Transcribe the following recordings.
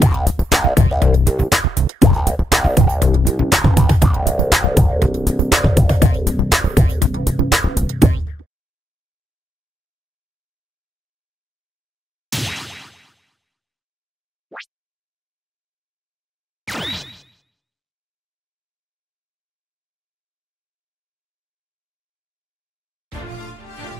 Wow.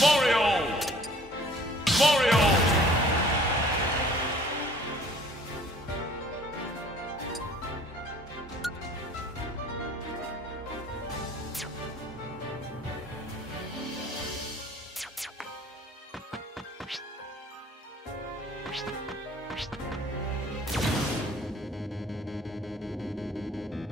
Mario! Mario!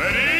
Ready?